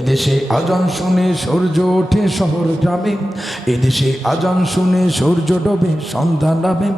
এদেশে আজান শুনে সূর্য ওঠে শহর গ্রামে। এদেশে আজান শুনে সূর্য ডোবে, সন্ধ্যা নামে।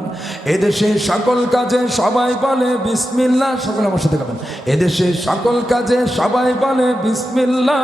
এদেশে সকল কাজে সবাই বলে, বিসমিল্লাহ। সকল আমার সাথে গাবেন। এদেশে সকল কাজে সবাই বলে, বিসমিল্লাহ।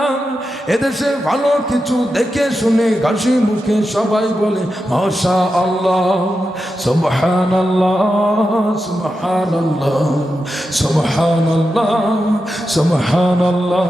এদেশে ভালো কিছু দেখে শুনে, হাসি মুখে সবাই বলে মাশা আল্লাহ সুবহান আল্লাহ সুবহান আল্লাহ সুবহান আল্লাহ সুবহান আল্লাহ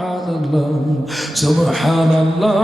সুবহান আল্লাহ সুবহান আল্লাহ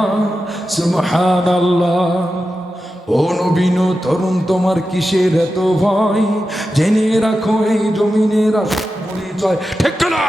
সুবহান আল্লাহ ও নবীন তরুণ, তোমার কিসের এত ভয়? জেনে রাখো, এই জমিনের পরিচয়। ঠিক না?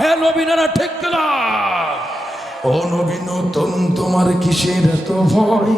হে নবীনেরা ঠিক না? ও নবীন তরুণ, তোমার কিসের এত ভয়?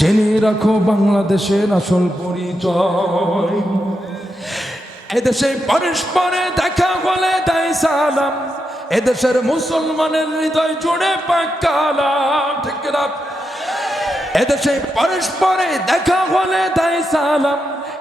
জেনে রাখো, বাংলাদেশের আসল পরিচয়। এদেশে পরস্পরে দেখা এদেশের মুসলমানের হৃদয় জুড়ে পাকালাম ঠিক না এদেশে পরস্পরে দেখা হলে তাই সালাম,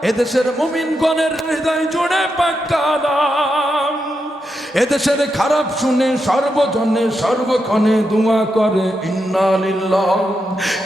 এদেশের মুমিনগণের হৃদয় জুড়ে পাকালাম এদেশের খারাপ শুনে সর্বজনে সর্বক্ষণে দোয়া করে, ইন্না লিল্লাহ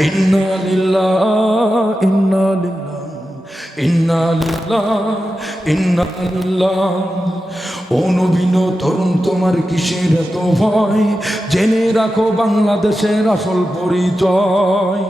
ইন্না লিল্লাহ, ইন্না ও নবীন তরুণ তোমার কিসের এত ভয়? জেনে রাখো বাংলাদেশের আসল পরিচয়।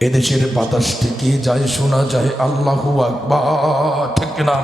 এদেশের বাতাস থেকে যায়, শোনা যায় আল্লাহু আকবার। ঠিক না?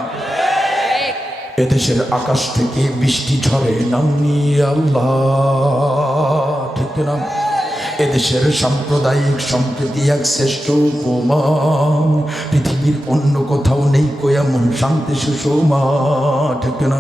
এদেশের আকাশ থেকে বৃষ্টি ঝরে, নাম নিয়ে আল্লাহ। ঠিক না? এদেশের সাম্প্রদায়িক সম্প্রীতি এক শ্রেষ্ঠ উপমা পৃথিবীর অন্য কোথাও নেই কয়ামন শান্তি সুষমা, ঠিক না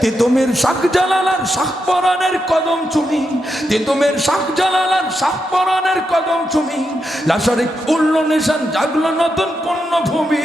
তেতমের শাক জালালার শাক পরানের কদম চুমি তেতমের শাক জালালার শাক পরানের কদম চুমি লাসারে উল্ল নিশান জাগলো নতুন পণ্যভূমি।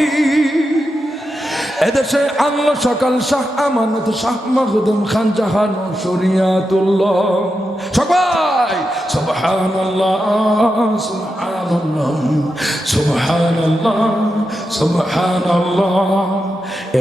এদেশে আল্লাহ সকাল শাহ আমানত শাহ মাহদুম খান জাহান শরিয়াতুল্লাহ। সবাই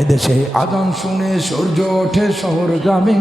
এদেশে আজান শুনে সূর্য ওঠে শহর গ্রামে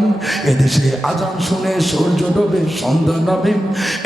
এদেশে আজান শুনে সূর্য ডোবে সন্ধ্যা নামে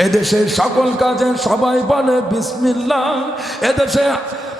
এদেশে সকল কাজে সবাই বলে বিসমিল্লাহ। এদেশে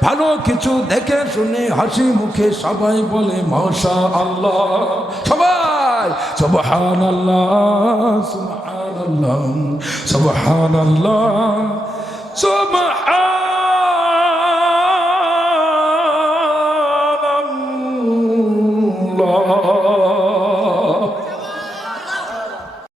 ভালো কিছু দেখে শুনে হাসি মুখে সবাই বলে মশা আল্লাহ সবাই সবহান আল্লাহ আল্লাহ সবহান